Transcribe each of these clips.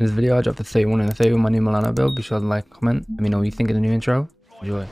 In this video, I dropped the 31 and the 30 with my new Milano build. Be sure to like, comment, let me know what you think of the new intro. Enjoy.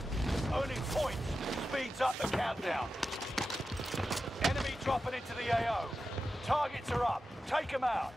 Owning points speeds up the countdown. Enemy dropping into the AO. Targets are up. Take them out.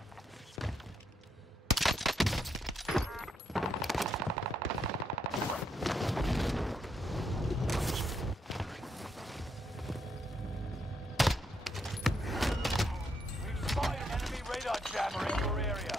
We've spotted an enemy radar jammer in your area.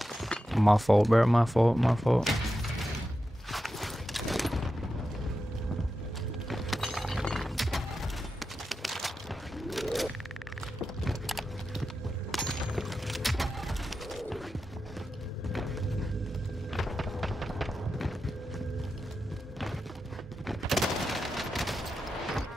My fault, bro. My fault. My fault.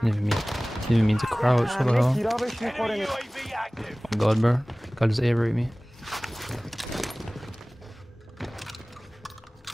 Didn't mean, didn't mean to crouch. What the hell? Enemy UAV active. Oh god, bro. God just air me.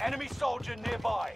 Enemy soldier nearby.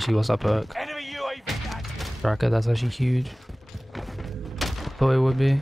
Actually, what's up, perk? Enemy Tracker, that's actually huge. Thought it would be.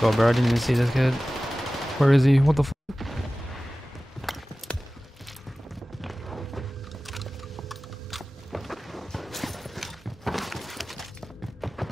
God, bro, I didn't even see this kid. Where is he? What the f?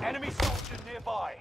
Enemy soldier nearby.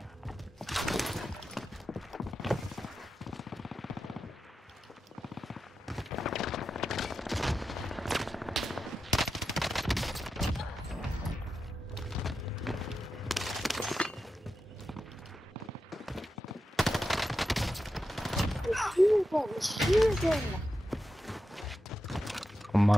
Oh, my,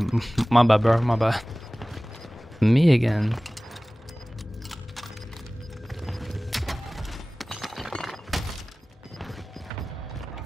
my bad, bro. My bad. Me again.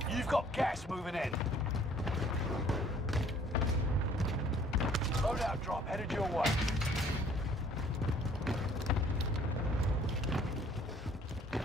You've got gas moving in. Loadout drop headed your way.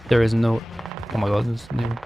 There is no. Oh my god, this is new.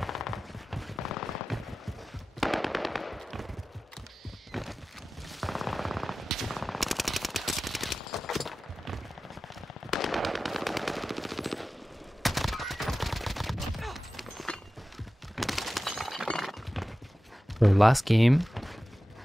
The last game,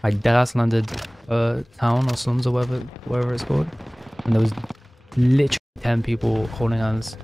I deadass landed a town or slums or whatever whatever it's called, and there was literally ten people holding hands.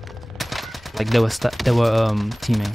Like they were they were um teaming.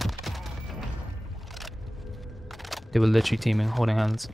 They were literally teaming, holding hands,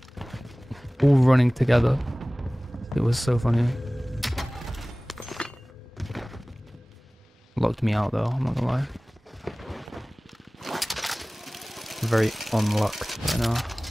all running together. It was so funny. Locked me out though. I'm not gonna lie. Very unlocked right now.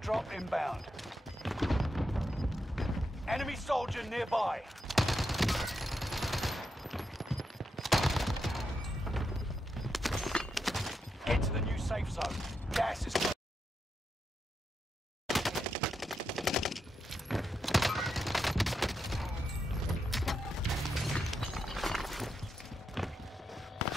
Drop inbound. Enemy soldier nearby. Get to the new safe zone. Gas is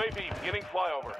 UAV beginning flyover.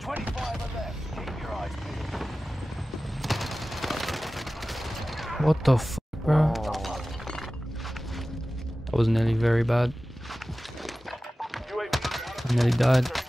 Twenty-five left. Keep your eyes peeled. What the fuck, bro? That was nearly very bad. Oh. I nearly died.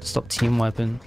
Stop team weapon!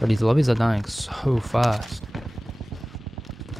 But these lobbies are dying so fast.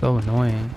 So annoying.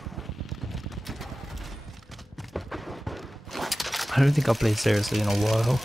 I don't think I'll play seriously in a while.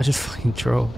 I just fucking troll.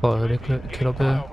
Oh, I heard a kid kid up there.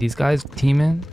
These guys teaming.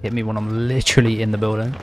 Hit me when I'm literally in the building.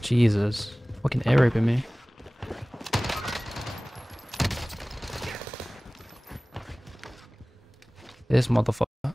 Jesus. Fucking air raping me. This motherfucker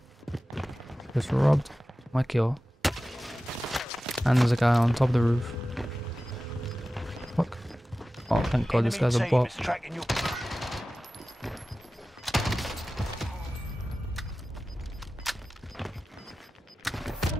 just robbed my kill. And there's a guy on top of the roof. Fuck. Oh, thank god this guy's a bot. is tracking your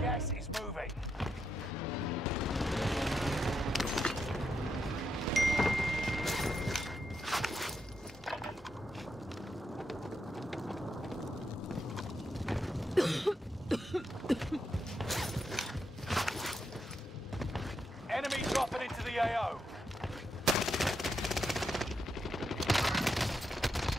Gas is moving. Enemy dropping into the AO.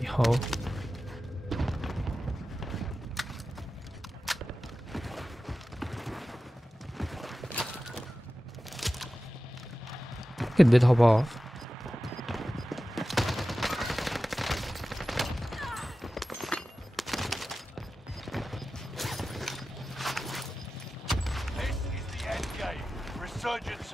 Yo. It did hop off. This is the end game. Resurgence has been turned off. Gas is Recon needed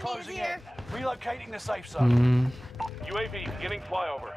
closing in. here. Relocating the safe zone. Mm, UAV beginning flyover.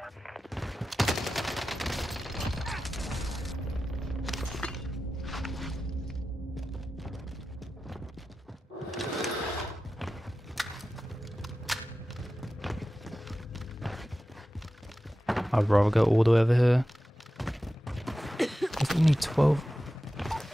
I'd rather go all the way over here. There's only 12.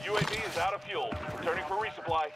UAV is out of fuel. Returning for resupply.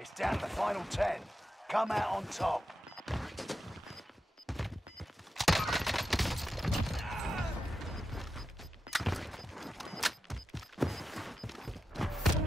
It's down to the final 10. Come out on top.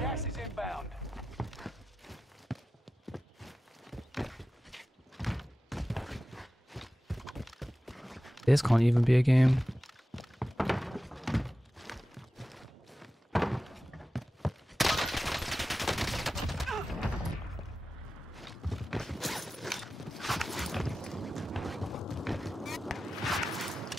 Gas is inbound. This can't even be a game.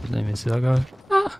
Didn't even see that guy. Ah.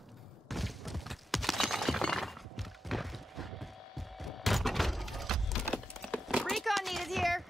Recon needed here.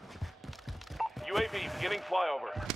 UAV beginning flyover.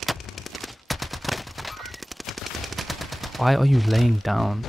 Why are you laying down?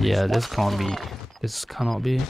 Yeah, this can't be. This cannot be.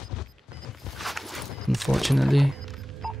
Unfortunately.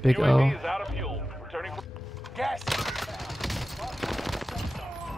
Big. L. UAV is out of fuel. Returning for gas. is inbound.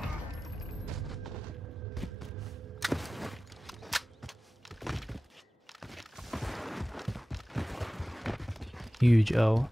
Huge L.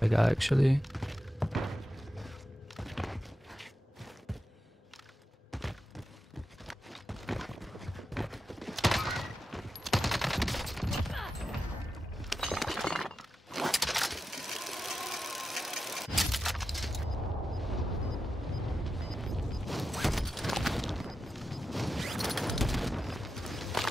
Like actually.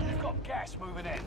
You've got gas moving in.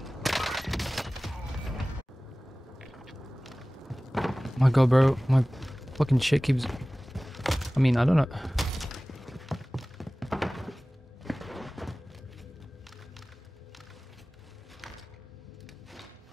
My god, bro, my fucking shit keeps. I mean, I don't know.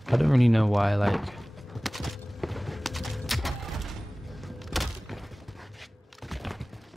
I don't really know why, like.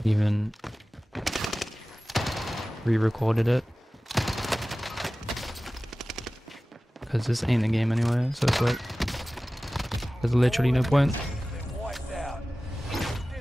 Even re-recorded it. Because this ain't the game anyway, so it's like. There's literally no point. They're wiped out.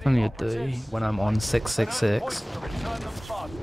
Only a day when I'm on 666. Points to return them faster.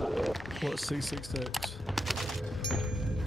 What, 666?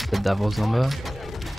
The devil's number.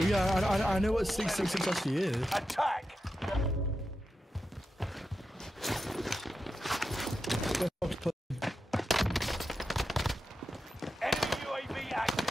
Yeah, I, I, I know what 666 actually is. Attack! Let's box play. Enemy UAV active.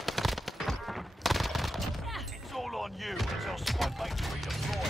It's all on you until squad mates redeploy.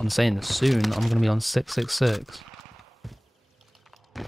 I'm saying soon I'm gonna be on 666.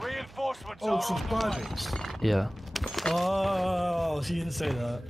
Reinforcements Oh, are on the way. subscribers. Yeah, Oh, she didn't say that.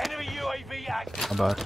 Enemy UAV active. my bad.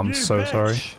I'm You so sorry. bitch.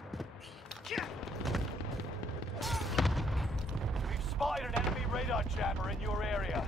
We've spotted an enemy radar jammer in your area.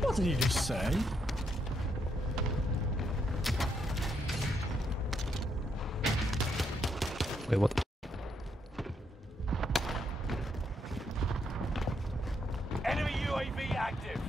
What did you just say? Wait, what? Enemy UAV active.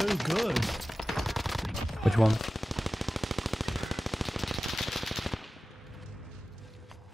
So good. Which one?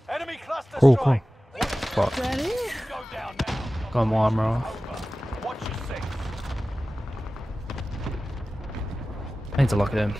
Enemy cluster oh, Cool, cool. Fuck. Ready? Go down now. Come on, bro. Over. Watch your six. I need to lock it in.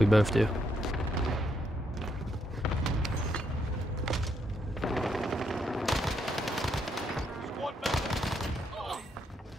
We both do.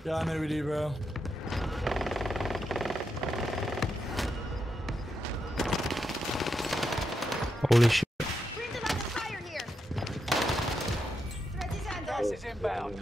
Yeah, I know we do, bro. Holy shit. Green to line of fire here. Threat is Gas is inbound.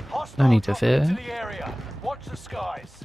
Reinforcement. Need to fear. the. Watch the skies.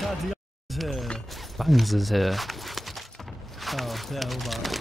Daddy is here. Banngs is here. Oh, yeah, hold that.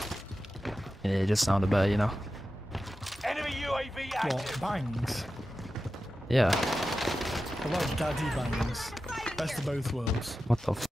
Yeah, it just sounded better, you know? Enemy UAV What? Banngs? Yeah. I like daddy bangs. Best of both worlds. What the f?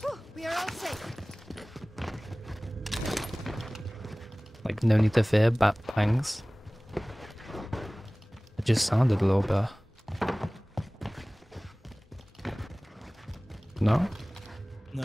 Whew, we are all safe. Like, no need to fear bat bangs. It just sounded a little better. No? No.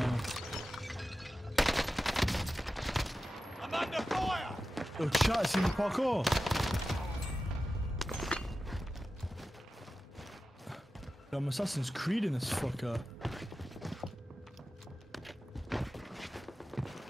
I'm under fire. Oh, chat, seen the parkour? I'm Assassin's Creed in this fucker.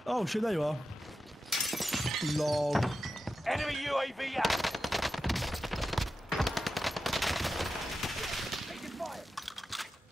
Oh shit, there you are. Lol. Enemy UAV active.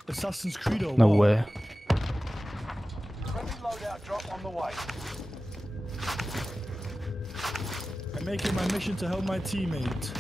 Assassin's Creed or No what? way. Friendly loadout drop on the way make it my mission to help my teammate.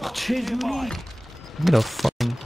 Oh, change me. Get a fucking.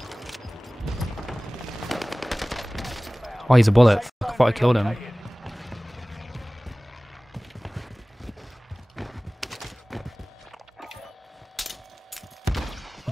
Oh, he's a bullet. Fuck, I thought I killed him.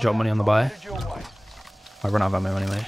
Drop money on the buy. I run out of ammo anyway.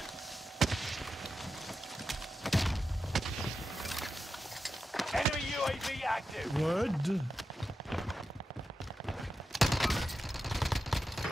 Active. Word.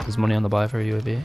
There's money on the buy for a UAV.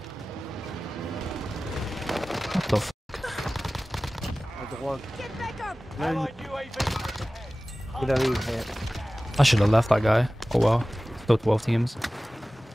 What the f? Get back up! Allied UAV. You don't even hit. I should have left that guy. Oh well. Still 12 teams.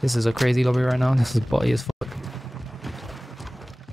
This is a crazy lobby right now. This is body as fuck.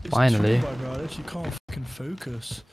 It's Finally. true, my God, I actually can't fucking focus.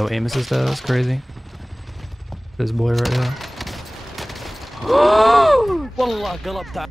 no aim assist though. That's crazy. This boy right now. Wallah, galabta.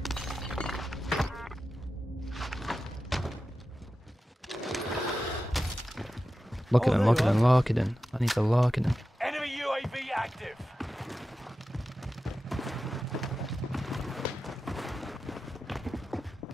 Lock it in, oh, lock it in, lock it in. I need to lock it in. Enemy UAV active.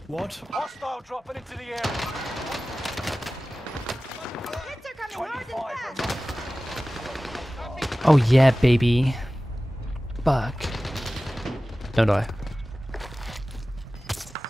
What? Hostile dropping into the air. Hits are coming hard and fast remaining. Oh yeah, baby. Fuck. Don't die.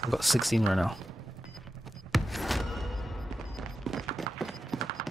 I've got 16 right now.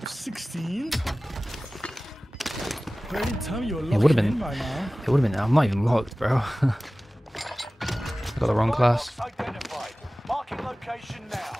16? Brady, tell me you're It would've been- in by now. It would have been. I'm not even locked, bro. I got the wrong class. Roadblocks Identified. Location now.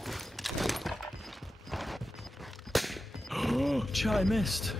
Chat, I missed.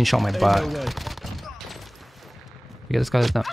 He shot my butt. get this guy's not.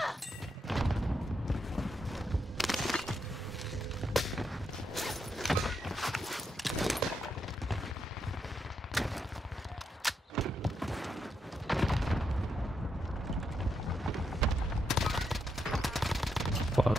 Fuck.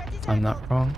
Ready to I'm tackle. not wrong.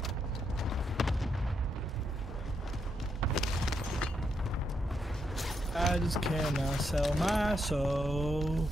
I just cannot sell my soul.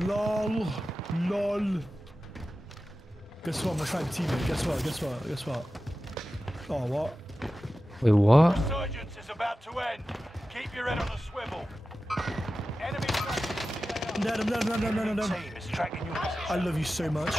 Lol. Lol. Guess what? My sniper teammate. Guess what? Guess what? Guess what? Oh, what? Wait, what? Resurgence is about to end. Keep your head on a swivel. Enemy. I love you so much.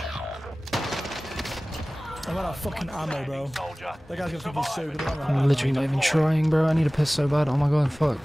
I'm out of fucking ammo, bro. Outstanding, Soldier. That guy's gonna think he's so good ammo. I'm literally not even trying, bro. I need a piss so bad. Oh my god, fuck.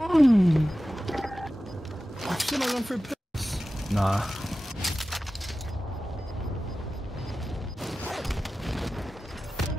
I'm still not going for a piss. Nah.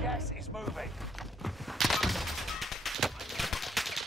Gas is moving.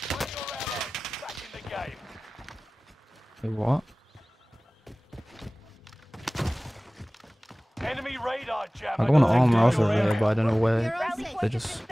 Bring your allies back in the game. Wait, what? Enemy radar jammer. I want to armor off of it, but I don't know You're where. They just.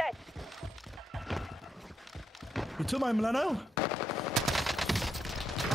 You took my Milano?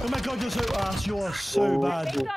Oh my god, you're so ass. You are so bad.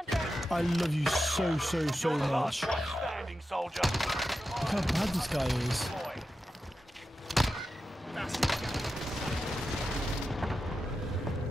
I love you so, so, so much. Look how bad this guy is.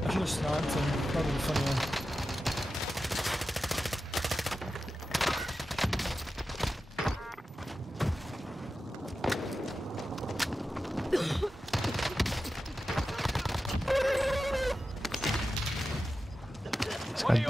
I should have sniped him. That would be funnier. This guy dead ass self. Back in the game. No second chances. Resurgence is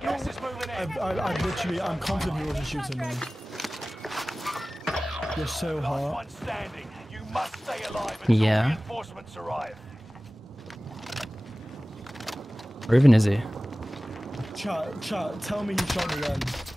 Gas is moving I, in. I, I literally, I'm confident he wasn't shooting me. You're so Last hot. You must stay alive Yeah. reinforcements arrive. Where even is he? Chat, chat, tell me he shot me then.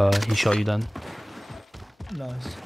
Uh, he shot you then. Nice.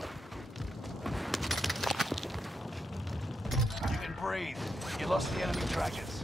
You can breathe. You lost the enemy trackers.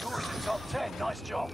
Yours in top 10. Nice job.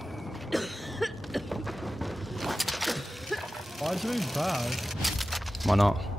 Why is he bad? Why not?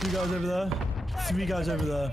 Two guys over there. Three guys over there.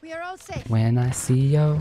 We are all safe. When I see your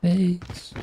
face.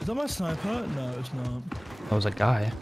Is that my sniper? No, it's not. That was a guy.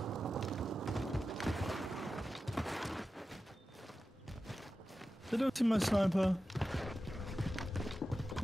They don't see my sniper.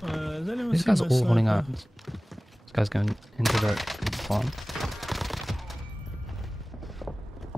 Uh, has anyone These seen guys my are all holding sniper? out. This guy's going into the farm.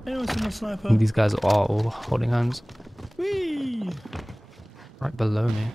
Anyone seen my sniper? These guys are all holding hands Whee! right below me.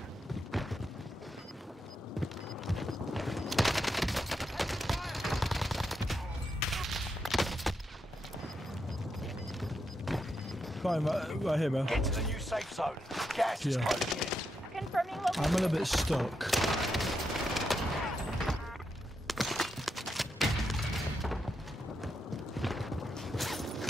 Right, right, right here, bro. Get to the new safe zone. Gas is Yeah. closing in. Confirming location. I'm a little bit stuck.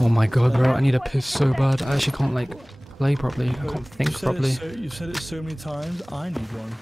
Oh my god, bro, I need a piss so bad. I actually can't like play properly. I can't You've think said properly. So, you've said it so many times. I need one.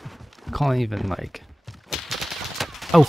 Can't even like. Oh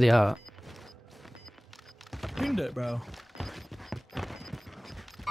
fuck. Where they at? Pinged it, bro.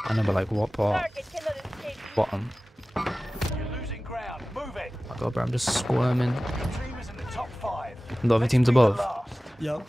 I know, but like what part? Target cannot escape. Bottom. You're losing ground. Move it. Oh my god, bro, I'm just squirming. Team is in the top five. The other team's above. last. Yep.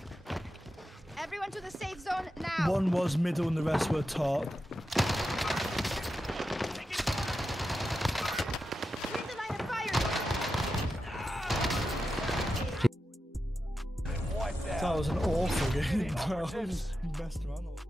Everyone to the safe zone now. One was middle and the rest were top. Operatives. just messed around.